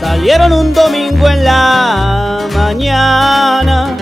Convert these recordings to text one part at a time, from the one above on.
Salieron un domingo en la mañana.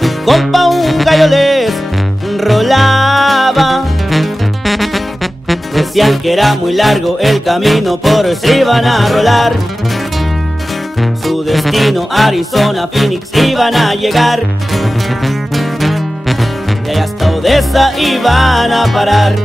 Su compa un gallo les rolaba. Decían que era muy largo el camino, por si iban a rolar. Su destino, Arizona, Phoenix, iban a llegar. Y allá hasta Odessa iban a parar.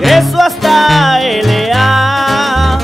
Regreso hasta LA.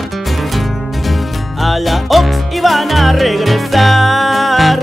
A la Ox iban a regresar.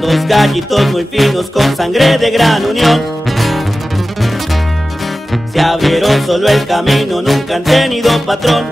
Dos gallitos muy finos con sangre de gran unión. Se abrieron solo el camino, nunca han tenido patrón.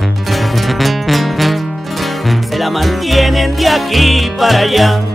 Se la mantienen de aquí para allá.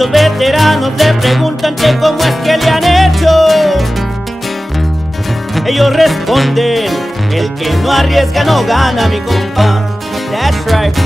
Muchos veteranos le preguntan que cómo es que le han hecho. Ellos responden, el que no arriesga no gana, mi compa. That's right.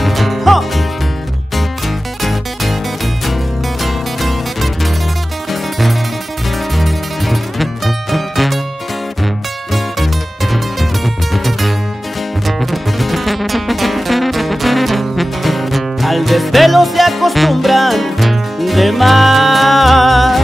Al desvelo se acostumbran de más.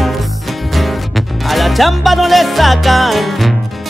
A la chamba no le sacan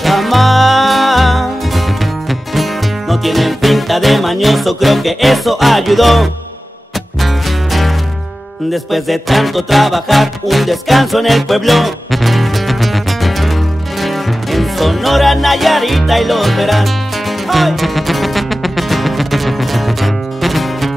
jamás. No tienen pinta de mañoso, creo que eso ayudó. Después de tanto trabajar, un descanso en el pueblo. En Sonora, Nayarita y los verán.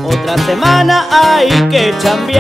Otra semana hay que chambear.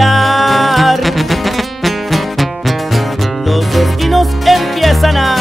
Empiezan a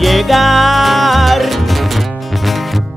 llegar.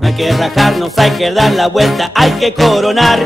Hay que rajarnos, hay que dar la vuelta, hay que coronar.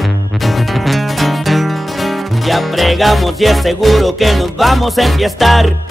Ya pregamos y es seguro que nos vamos a enfiestar.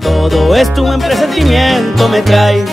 Todo esto un presentimiento me trae.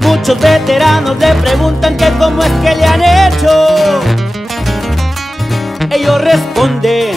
Muchos veteranos le preguntan que cómo es que le han hecho. Ellos responden,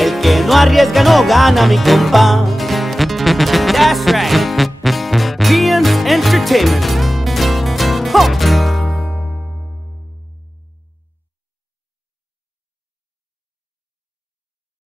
el que no arriesga no gana, mi compa.